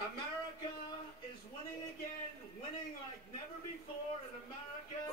America is winning again, winning like never before, and America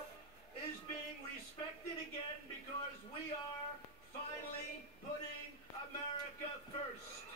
is being respected again because we are finally putting America first.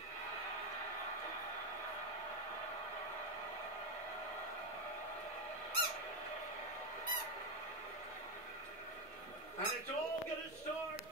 And it's all going to start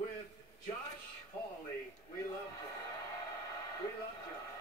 with Josh Hawley. We love him. We love Josh.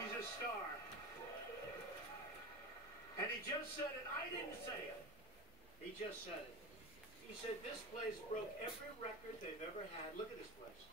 He's a star. And he just said it. I didn't say it. He just said it. He said this place broke every record they've ever had. Look at this place.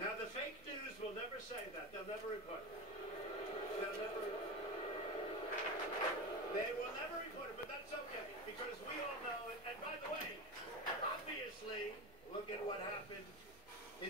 Now the fake news will never say that. They'll never report it. They'll never. They will never report it, but that's okay because we all know it. And by the way, obviously, look at what happened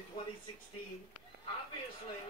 in 2016. Obviously.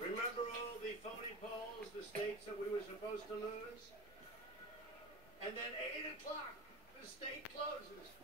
Remember all the phony polls, the states that we were supposed to lose? And then 8 o'clock, the state closes.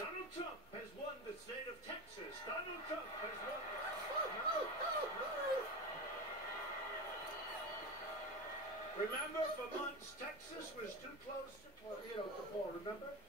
Donald Trump has won the state of Texas. Donald Trump has won. Remember, for months, Texas was too close to, you know, to call. Remember?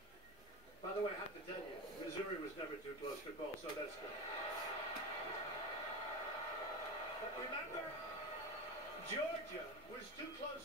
By the way, I have to tell you, Missouri was never too close to call, so that's good. But remember, Georgia was too close.